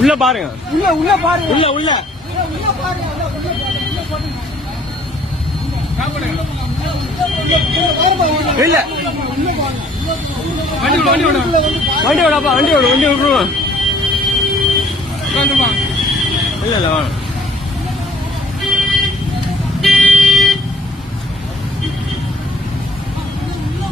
உள்ள பாருங்க. உள்ள உள்ள பாருங்க. உள்ள உள்ள. உள்ள பாருங்க உள்ள உள்ள பாருங்க உள்ள போடுங்க இல்ல. வண்டி விடு, வண்டி விடு. வண்டி விடப்பா வண்டி விடு வண்டி விட்டுருவோம் உட்காந்துப்பா. இல்ல இல்ல வாங்க.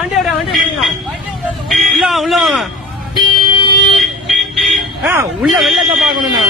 வண்டி விட வண்டி உள்ள உள்ள வாங்க ஆ உள்ள வெள்ளத்தை பார்க்கணுண்ணா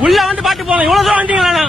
உள்ள, வந்து பாட்டு போங்க இவ்வளவு தூரம் வந்தீங்களா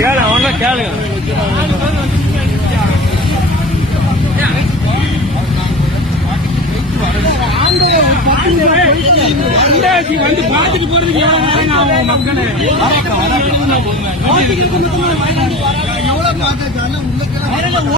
கேளு ஒன்னா கேளுங்க. ரெண்டாயிரத்தி வந்து பார்த்துட்டு போறதுக்கு எவ்வளவு நேரம் ஆகும் மக்களே?